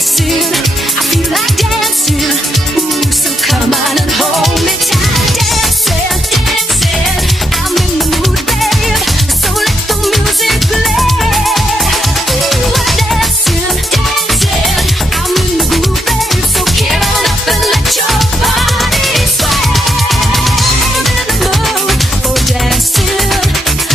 wasted